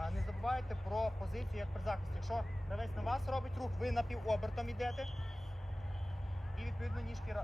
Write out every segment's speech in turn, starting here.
А не забувайте про позицію як при захисті. Якщо гравець на вас робить рух, ви напівобертом йдете. І відповідно ніжки е,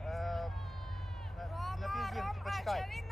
на, півзірки. Почекай.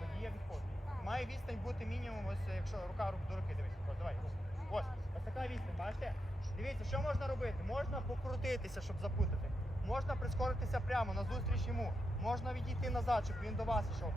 Тоді я відходжу. Має відстань бути мінімум, ось якщо рука до руки дивись. Ось, давай, рух. Ось, ось така відстань, бачите? Дивіться, що можна робити? Можна покрутитися, щоб запутати. Можна прискоритися прямо назустріч йому. Можна відійти назад, щоб він до вас йшов.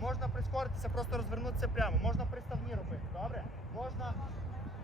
Можна прискоритися, просто розвернутися прямо. Можна приставні робити, добре? Можна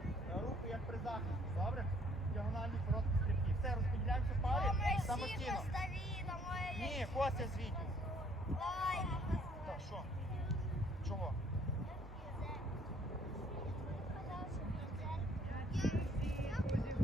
е, руку як при захисті, добре? Діагональні короткі стрибки. Все, розподіляємося в парі самостійно. Ні, Костя звідти. Так, що? Чого?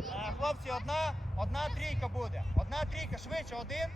Е, Хлопці, одна, одна трійка буде. Одна трійка, швидше. Один,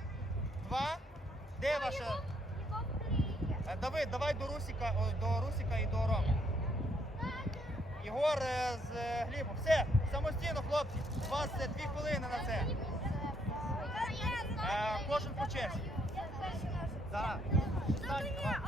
два. Де ваша? Е, Давид, давай до Русіка, до Русіка і до Роми. Ігор е, з е, Глібом. Все, самостійно, хлопці. У вас е, дві хвилини на це. Е, Кожен по черзі. Так. Шістнадцять, давай.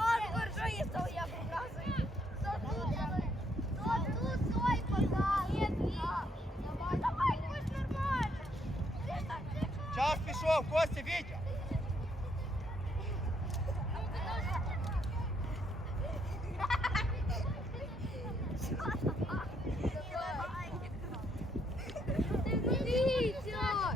Час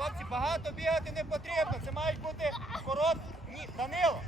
Хлопці, багато бігати не потрібно. Це мають бути короткі. Ні, Данило.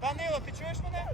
Данило, ти чуєш мене?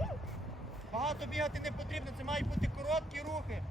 Багато бігати не потрібно, це мають бути короткі рухи.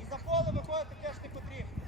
І за поле виходити теж не потрібно.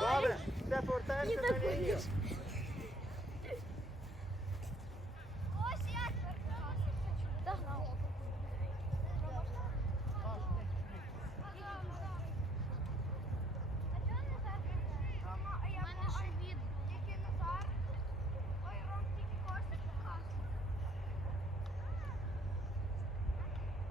Добре, все повертаєшся на лінію.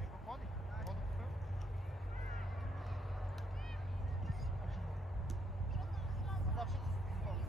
Не проходить? Воду купив? Назад, що ти зробив?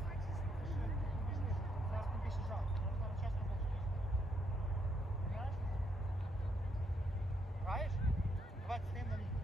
Зараз тобі більше жал. Зараз час роботи. Граєш? Граєш? Давай стаємо на лінію.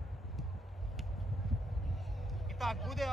І так, буде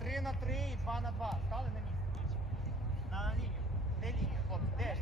3 на 3 і 2 на 2. Стали на місце. На лінію. Де лінія, хлопці? Де ж?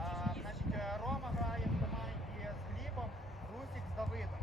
А, значить, е, Рома грає в команді з Глібом, Русік з Давидом.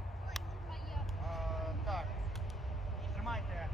А, так, тримайте.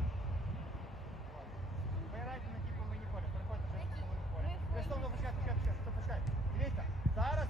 Ви граєте на тій половині поля, переходьте вже на половині. Ви стоп, стоп, почекайте, почекайте, почекайте. Дивіться, зараз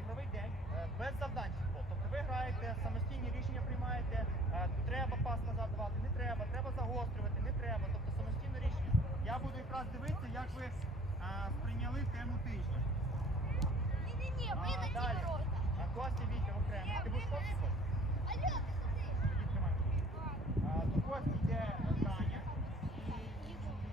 ігровий день е, без завдань футбол. Тобто ви граєте, самостійні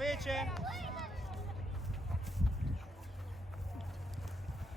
швидше.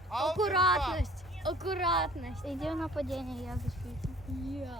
Акуратність. Акуратність. Іди в нападіння, я защитник. Я.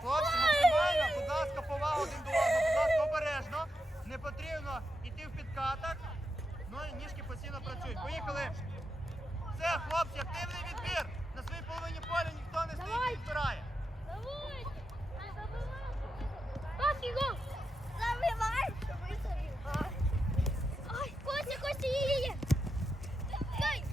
Хлопці, максимально, будь ласка,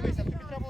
Дивися, тобі треба